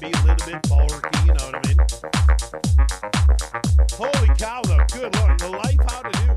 be a little bit bulky, you know what I mean? Holy cow, though. Good lord. The life how to do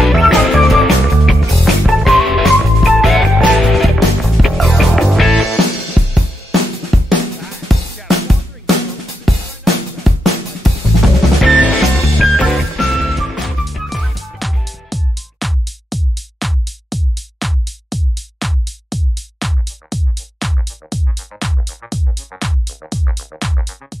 you